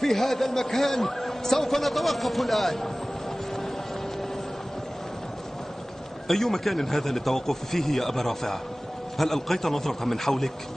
في هذا المكان سوف نتوقف الآن أي مكان هذا للتوقف فيه يا أبا رافع؟ هل ألقيت نظرة من حولك؟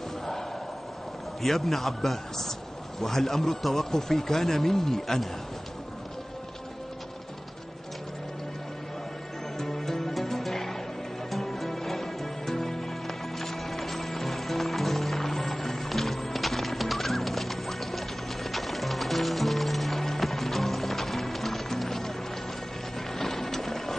يا ابن عباس وهل أمر التوقف كان مني أنا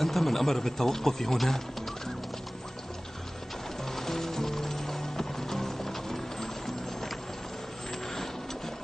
أنت من أمر بالتوقف هنا؟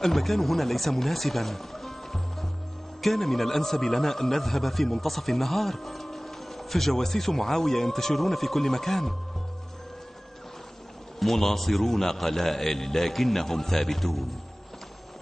المكان هنا ليس مناسبا. كان من الأنسب لنا أن نذهب في منتصف النهار. فجواسيس معاوية ينتشرون في كل مكان. مناصرون قلائل لكنهم ثابتون.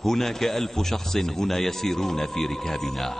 هناك ألف شخص هنا يسيرون في ركابنا.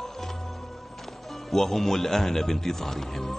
وهم الآن بانتظارهم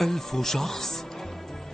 ألف شخص؟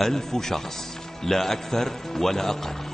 ألف شخص لا أكثر ولا أقل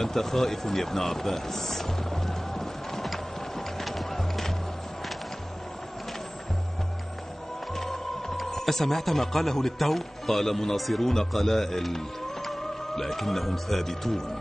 أنت خائف يا ابن عباس أسمعت ما قاله للتو؟ قال مناصرون قلائل لكنهم ثابتون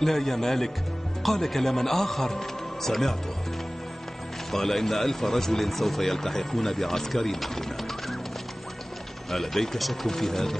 لا يا مالك قال كلاما آخر سمعته قال إن ألف رجل سوف يلتحقون بعسكرنا هنا ألديك شك في هذا؟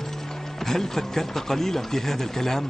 هل فكرت قليلا في هذا الكلام؟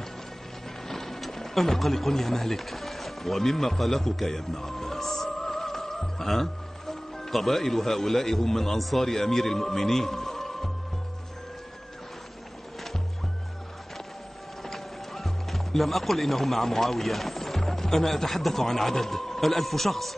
أنا قلق يا مالك. ومما قلقك يا ابن عباس. ها؟ قبائل هؤلاء هم من أنصار أمير المؤمنين. لم أقل إنهم مع معاوية. أنا أتحدث عن عدد الألف شخص.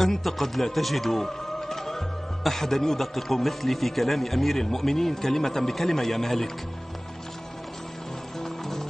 أنت قد لا تجد أحدا يدقق مثلي في كلام أمير المؤمنين كلمة بكلمة يا مالك.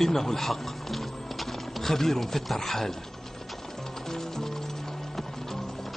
إنه الحق. خبير في الترحال.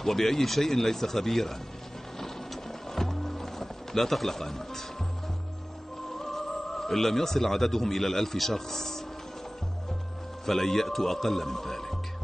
وبأي شيء ليس خبيرا. لا تقلق أنت. إن لم يصل عددهم إلى الألف شخص فلن يأتوا أقل من ذلك.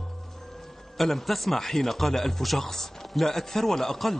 ألم تسمع حين قال ألف شخص؟ لا أكثر ولا أقل.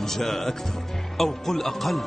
ماذا إن جاء أكثر أو قل أقل.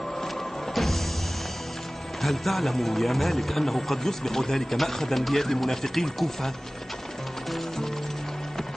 هل تعلم يا مالك أنه قد يصبح ذلك مأخذا بيد منافقي الكوفة؟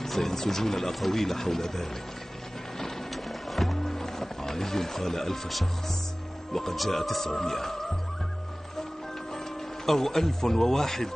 سينسجون الأقاويل حول ذلك. علي قال ألف شخص وقد جاء تسعمائة. أو ألف وواحد.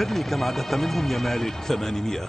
أخبرني كم عددت منهم يا مالك؟ ثمانمائة.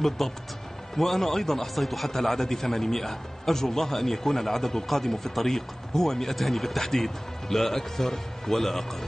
بالضبط. وأنا أيضا أحصيت حتى العدد 800 أرجو الله أن يكون العدد القادم في الطريق. هو 200 بالتحديد. لا أكثر ولا أقل.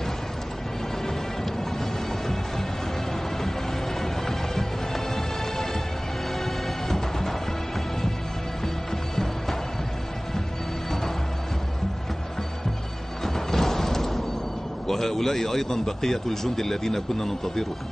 وهؤلاء أيضا بقية الجند الذين كنا ننتظرهم.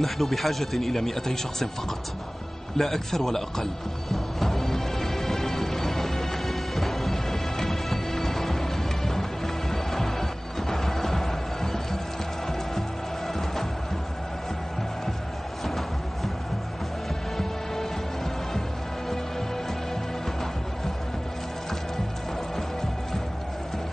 نحن بحاجة إلى 200 شخص فقط. لا أكثر ولا أقل.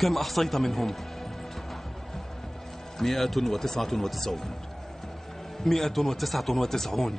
كم أحصيت منهم؟ 199 199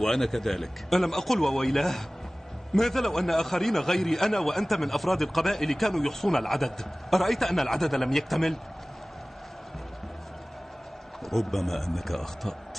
وأنا كذلك. ألم أقل وويلاه ماذا لو أن آخرين غيري أنا وأنت من أفراد القبائل كانوا يحصون العدد؟ أرأيت أن العدد لم يكتمل؟ ربما أنك أخطأت.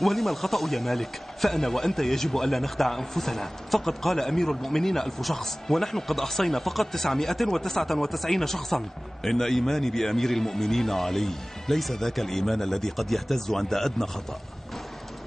ولم الخطأ يا مالك؟ فأنا وأنت يجب ألا نخدع أنفسنا. فقد قال أمير المؤمنين ألف شخص ونحن قد أحصينا فقط 999 شخصا. إن إيماني بأمير المؤمنين علي ليس ذاك الإيمان الذي قد يهتز عند أدنى خطأ.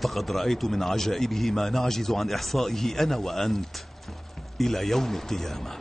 فقد رأيت من عجائبه ما نعجز عن إحصائه أنا وأنت إلى يوم القيامة.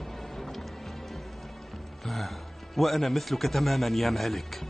وأنا مثلك تماما يا مالك.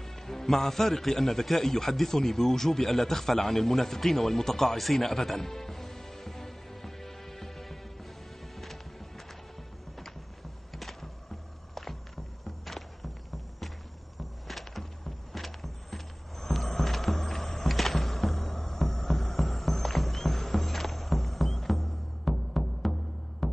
مع فارق أن ذكائي يحدثني بوجوب ألا تغفل عن المنافقين والمتقاعسين أبدا.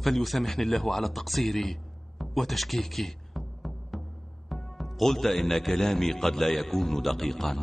فليسامحني الله على التقصير وتشكيكي. قلت إن كلامي قد لا يكون دقيقا.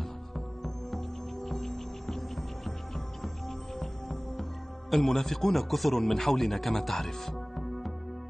المنافقون كثر من حولنا كما تعرف.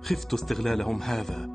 خفت استغلالهم هذا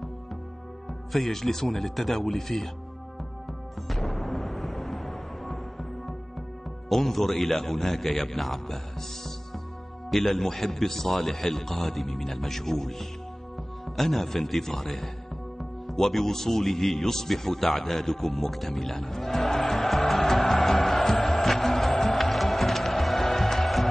فيجلسون للتداول فيه. انظر إلى هناك يا ابن عباس إلى المحب الصالح القادم من المجهول. أنا في انتظاره. وبوصوله يصبح تعدادكم مكتملا.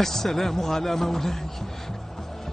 السلام على مولاي.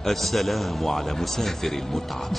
السلام على مسافر المتعة.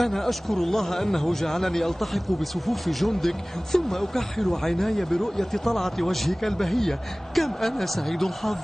أنا أشكر الله أنه جعلني ألتحق بصفوف جندك ثم أكحل عيناي برؤية طلعة وجهك البهية. كم أنا سعيد الحظ.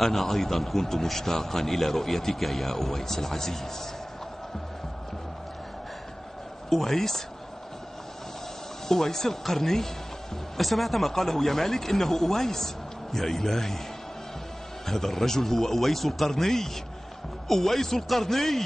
أنا أيضا كنت مشتاقا إلى رؤيتك يا أويس العزيز. أويس؟ أويس القرني؟ أسمعت ما قاله يا مالك؟ إنه أويس. يا إلهي هذا الرجل هو أويس القرني. أويس القرني.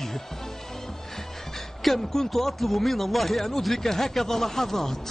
كم كنت أطلب من الله أن أدرك هكذا لحظات.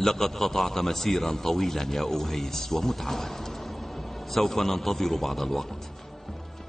لقد قطعت مسيرا طويلا يا أوهيس ومتعبا. سوف ننتظر بعض الوقت.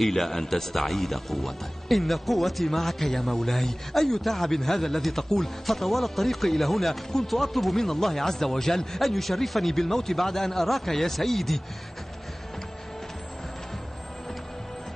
إلى أن تستعيد قوتك. إن قوتي معك يا مولاي. أي تعب هذا الذي تقول؟ فطوال الطريق إلى هنا كنت أطلب من الله عز وجل أن يشرفني بالموت بعد أن أراك يا سيدي.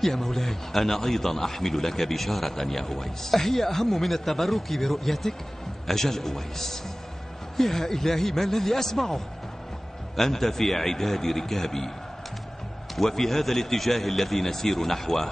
يا مولاي. أنا أيضا أحمل لك بشارة يا أويس. أهي أهم من التبرك برؤيتك؟ أجل أويس. يا إلهي ما الذي أسمعه؟ أنت في إعداد ركابي. وفي هذا الاتجاه الذي نسير نحوه.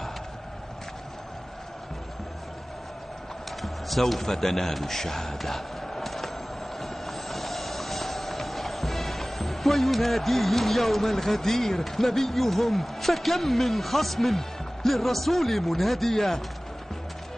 سوف تنال الشهادة. ويناديهم يوم الغدير نبيهم فكم من خصم للرسول مناديا؟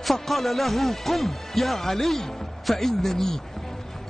فقال له قم يا علي فإنني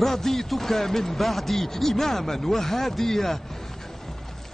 رضيتك من بعدي إماما وهاديا.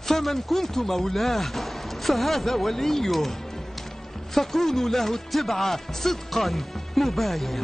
فمن كنت مولاه فهذا وليه. فكونوا له اتبعا صدقا مبايع